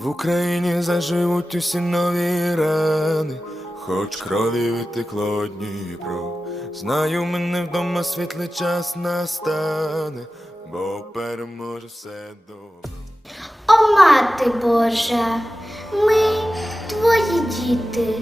В Україні заживуть усі нові рани, хоч крові витекло Дніпро. Знаю, мене вдома світлий час настане, бо переможе все добро. О, мати Божа, ми твої діти,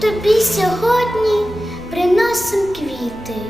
тобі сьогодні приносим квіти,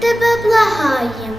тебе благаєм,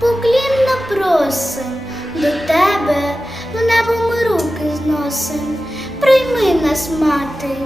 поклінно просим, до тебе в небо ми руки зносим. Прийми нас, мати,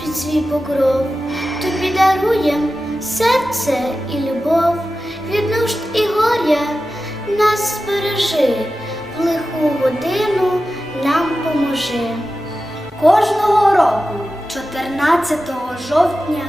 під свій покров, тобі даруєм серце і любов, від нужд і горя нас збережи, в лиху годину нам поможи. Кожного року, 14 жовтня,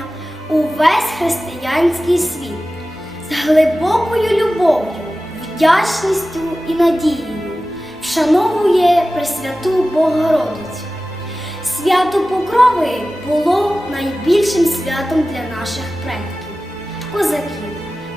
увесь християнський світ з глибокою любов'ю, вдячністю і надією вшановує Пресвяту Богородицю. Свято Покрови було найбільшим святом для наших предків козаків.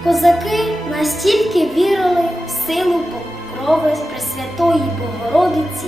Козаки настільки вірили в силу покрови Пресвятої Богородиці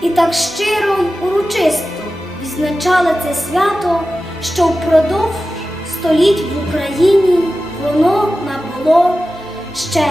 і так щиро й урочисто відзначали це свято, що впродовж століть в Україні воно набуло ще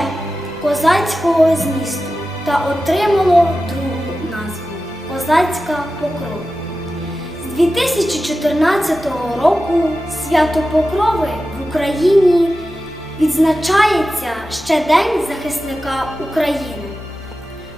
козацького змісту та отримало другу назву Козацька покрова. З 2014 року свято Покрови в Україні відзначається ще День захисника України.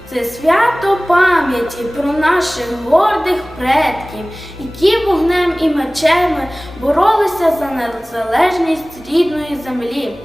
Це свято пам'яті про наших гордих предків, які вогнем і мечем боролися за незалежність рідної землі.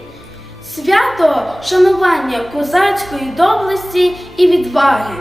Свято шанування козацької доблесті і відваги.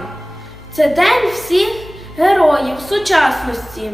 Це день всіх героїв сучасності,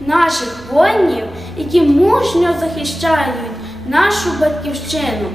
наших воїнів, які мужньо захищають нашу батьківщину.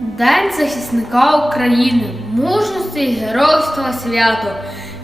День захисника України, мужності і геройства свято.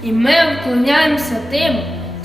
І ми вклоняємося тим,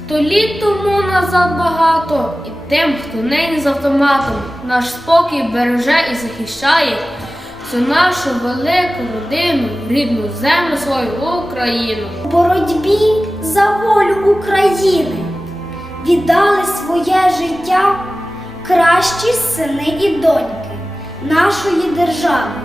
хто літ тому назад багато, і тим, хто нині з автоматом наш спокій береже і захищає всю нашу велику родину, рідну землю свою Україну. У боротьбі за волю України віддали своє життя кращі сини і доньки нашої держави.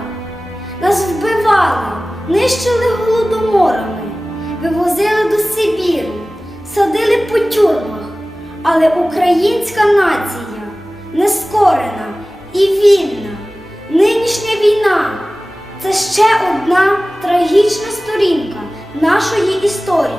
Нас вбивали, нищили голодоморами, вивозили до Сибіру, садили по тюрмах. Але українська нація нескорена і вільна. Нинішня війна це ще одна трагічна сторінка нашої історії.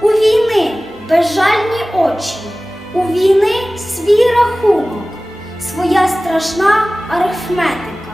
У війни безжальні очі, у війни свій рахунок, своя страшна арифметика.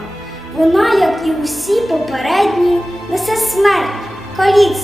Вона, як і усі попередні, несе смерть, каліцтво.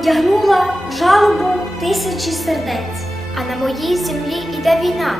Одягнула жалобу тисячі сердець. А на моїй землі іде війна.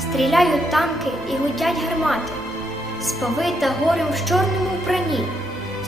Стріляють танки і гудять гармати. Сповита горем в чорному вбранні.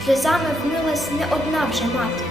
Сльозами вмилась не одна вже мати.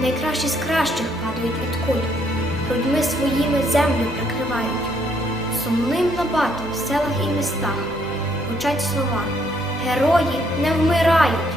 Найкращі з кращих падають від куль, грудьми своїми землю прикривають. Сумним набатом в селах і містах гучать слова. Герої не вмирають.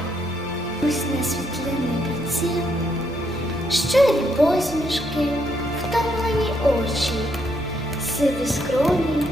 Усні світлини бійців, щирі посмішки, втомлені очі, сиві скроні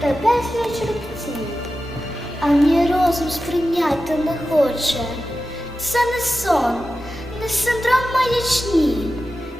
та безліч рубців. Ані розум сприйняти не хоче. Це не сон, не синдром маячні.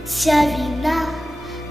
Ця війна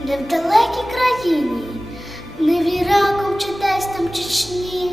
не в далекій країні, не в Іраку чи десь там Чечні,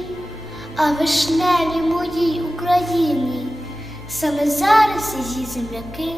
а вишневі моїй Україні. Саме зараз її земляки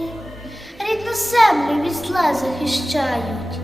рідну землю від зла захищають,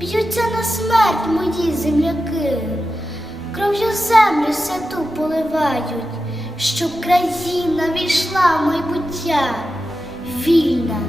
б'ються на смерть мої земляки, кров'ю землю святу поливають, щоб країна війшла в майбуття, вільна,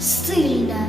сильна,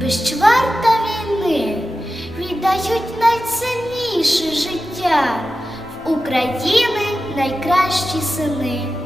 без чварта війни, віддають найцінніше життя. В України найкращі сини.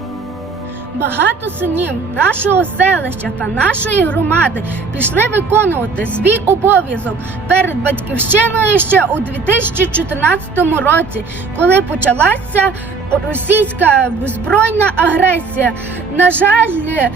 Багато синів нашого селища та нашої громади пішли виконувати свій обов'язок перед батьківщиною ще у 2014 році, коли почалася російська збройна агресія. На жаль,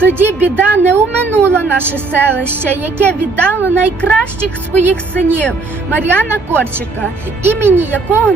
Тоді біда не уминула наше селище, яке віддало найкращих своїх синів Мар'яна Корчика, імені якого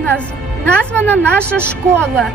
названа наша школа,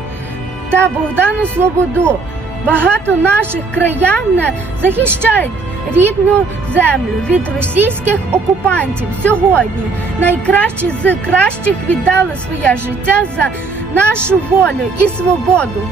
та Богдану Слободу. Багато наших краян захищають рідну землю від російських окупантів. Сьогодні найкращі з кращих віддали своє життя за нашу волю і свободу.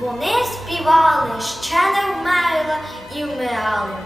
Вони співали, ще не вмерла і вмирали.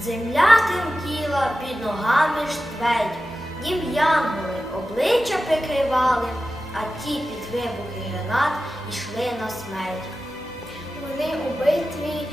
Земля тремтіла, під ногами штвель. Їм янголи обличчя прикривали, а ті під вибухи гранат ішли на смерть. Вони у битві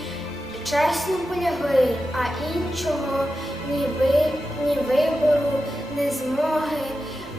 чесно полягли, а іншого ні, ви, ні вибору, ні змоги.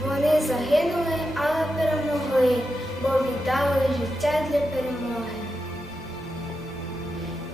Вони загинули, але перемогли, бо віддали життя для перемоги.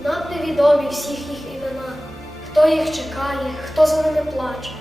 Нам невідомі всіх їх імена, хто їх чекає, хто за ними плаче,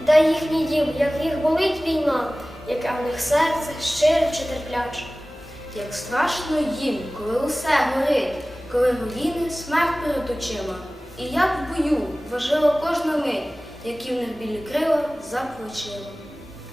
де їхній дім, як їх болить війна, яке в них серце щире чи терпляче. Як страшно їм, коли усе горить, коли руїни смерть перед очима. І як в бою важила кожна мить, які в них білі крила заплачила.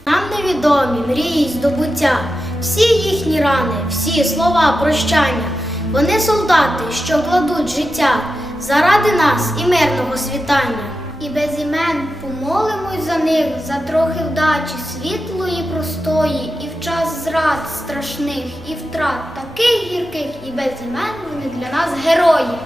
Нам невідомі мрії здобуття, всі їхні рани, всі слова прощання. Вони солдати, що кладуть життя заради нас і мирного світання. І без імен помолимось за них, за трохи вдачі, світлої, простої, і в час зрад страшних і втрат таких гірких, і без імен вони для нас герої.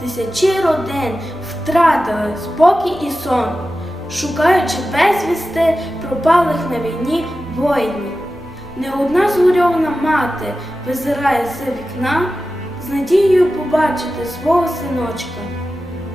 Тисячі родин втратили спокій і сон, шукаючи безвісти пропалих на війні воїнів. Не одна згорьована мати визирає з вікна з надією побачити свого синочка,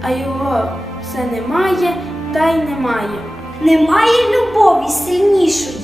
а його все немає та й немає. Немає любові сильнішої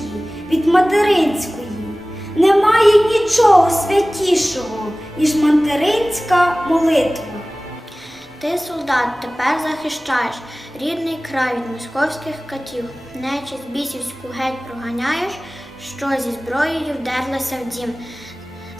від материнської. Немає нічого святішого, ніж материнська молитва. Ти, солдат, тепер захищаєш рідний край від московських катів, нечість бісівську геть проганяєш, що зі зброєю вдерлася в дім.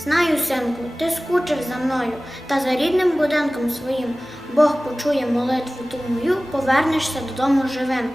Знаю, синку, ти скучив за мною, та за рідним будинком своїм Бог почує молитву ту мою, повернешся додому живим.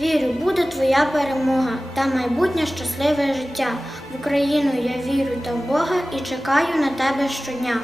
Вірю, буде твоя перемога та майбутнє щасливе життя. В Україну я вірю та в Бога і чекаю на тебе щодня.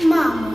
Мамо,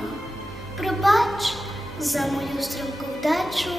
пробач за мою стрімку вдачу,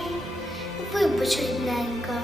вибач, рідненька,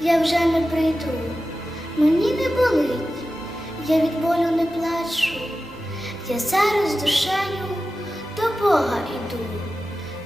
я вже не прийду. Мені не болить, я від болю не плачу. Я зараз душею до Бога іду.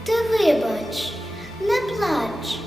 Ти вибач, не плач,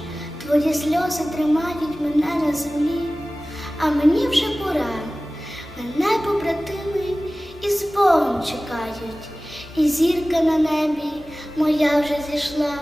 твої сльози тримають мене на землі, а мені вже пора. Мене побратими із Богом чекають, і зірка на небі моя вже зійшла.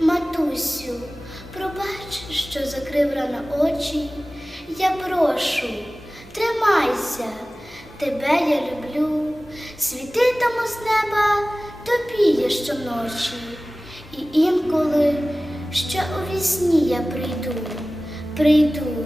Матусю, пробач, що закрив рано очі. Я прошу, тримайся, тебе я люблю. Світитиму з неба тобі я щоночі. І інколи ще у вісні я прийду, прийду,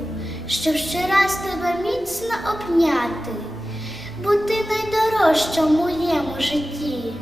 щоб ще раз тебе міцно обняти, бо ти найдорожча в моєму житті.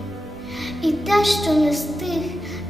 І те, що не встиг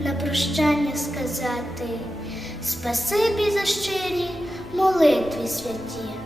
на прощання сказати, спасибі за щирі молитві святі.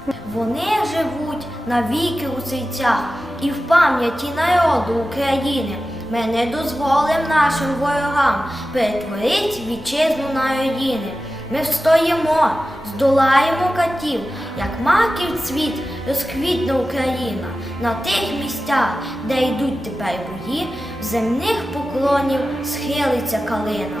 Вони живуть навіки у серцях і в пам'яті народу України. Ми не дозволимо нашим ворогам перетворити вітчизну на руїни. Ми встоїмо, здолаємо катів, як маків цвіт розквітне Україна на тих місцях, де йдуть тепер бої, в земних поклонів схилиться калина.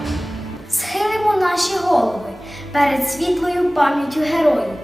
Схилимо наші голови перед світлою пам'яттю героїв,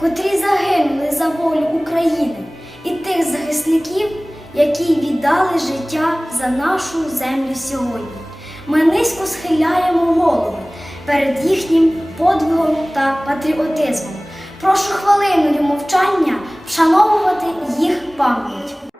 котрі загинули за волю України і тих захисників, які віддали життя за нашу землю сьогодні. Ми низько схиляємо голови перед їхнім подвигом та патріотизмом. Прошу хвилиною мовчання вшановувати їх пам'ять.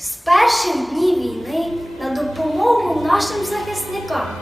З перших днів війни на допомогу нашим захисникам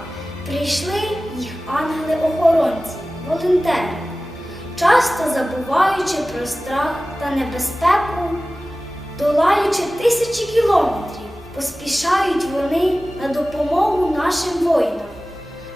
прийшли їх ангели-охоронці, волонтери, часто забуваючи про страх та небезпеку, долаючи тисячі кілометрів, поспішають вони на допомогу нашим воїнам,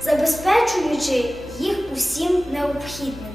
забезпечуючи їх усім необхідним.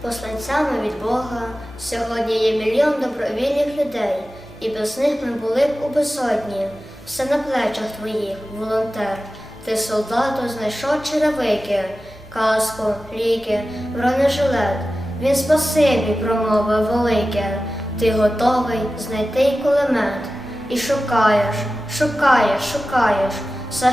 Посланцями від Бога сьогодні є мільйон добровільних людей, і без них ми були б у безодні. Все на плечах твоїх, волонтер. Ти солдату знайшов черевики, каску, ліки, бронежилет. Він спасибі промовив велике. Ти готовий знайти кулемет. І шукаєш, шукаєш, шукаєш все,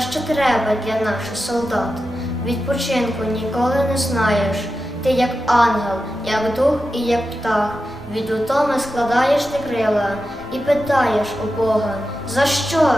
що треба для наших солдат. Відпочинку ніколи не знаєш. Ти як ангел, як дух і як птах, від утоми складаєш ти крила і питаєш у Бога, за що?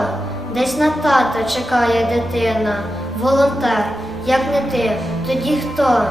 Десь на тата чекає дитина, волонтер, як не ти, тоді хто?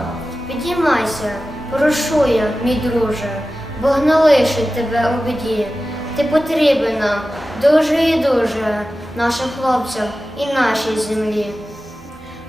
Підіймайся, прошу я, мій друже, Бог не лишить тебе у біді. Ти потрібен нам дуже і дуже, нашим хлопцям і нашій землі.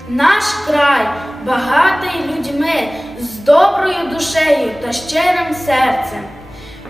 Наш край багатий людьми з доброю душею та щирим серцем.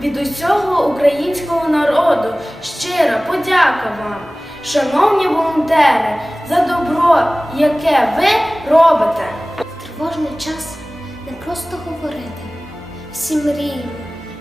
Від усього українського народу щира подяка вам, шановні волонтери, за добро, яке ви робите. В Тривожний час не просто говорити. Всі мріємо,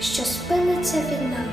що спиниться війна.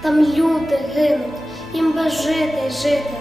Там люди гинуть, їм би жити й жити,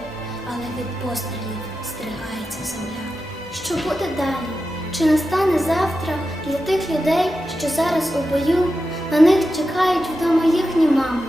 але від пострілів стригається земля. Що буде далі? Чи настане завтра для тих людей, що зараз у бою, на них чекають вдома їхні мами?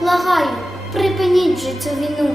Благаю, припиніть же цю війну.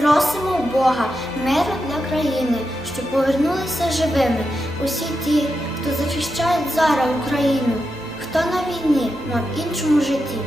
Просимо Бога миру для країни, щоб повернулися живими усі ті, хто захищають зараз Україну, хто на війні, в іншому житті.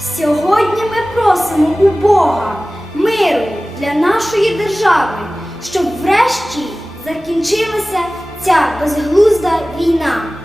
Сьогодні ми просимо у Бога миру для нашої держави, щоб врешті закінчилася ця безглузда війна.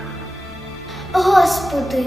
Господи,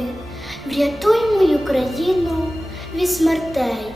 врятуй мою країну від смертей,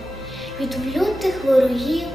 від лютих ворогів,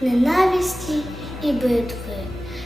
ненависті і битви.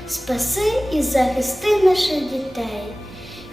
Спаси і захисти наших дітей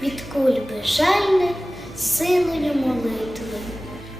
від куль безжальних силою молитви.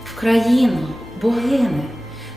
В країну, богине,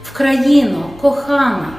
в країну кохана,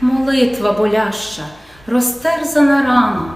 молитва боляща, розтерзана рана.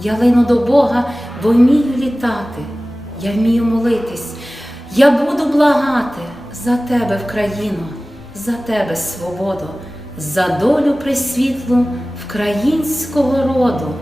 Я лину до Бога, бо вмію літати, я вмію молитись, я буду благати за тебе в країну, за тебе свободу, за долю присвітлу вкраїнського роду.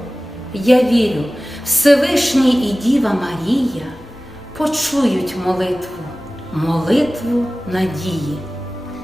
Я вірю, Всевишній і Діва Марія почують молитву, молитву надії.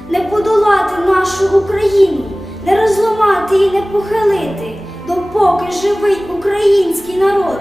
не подолати нашу Україну, не розламати і не похилити, допоки живий український народ.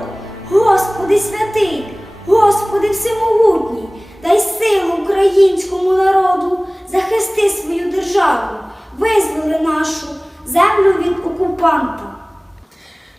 Господи святий, Господи всемогутній, дай силу українському народу, захисти свою державу, визволи нашу землю від окупанта.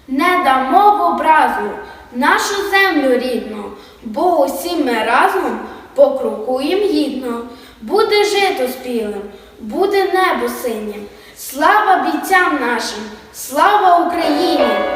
Не дамо в образу нашу землю рідну, бо усі ми разом покрокуєм гідно. Буде жито спілим, буде небо синім. Слава бійцям нашим, слава Україні!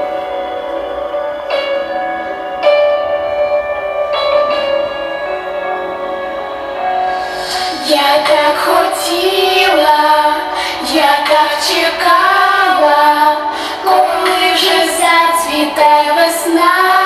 Чекала, коли вже зацвіте весна.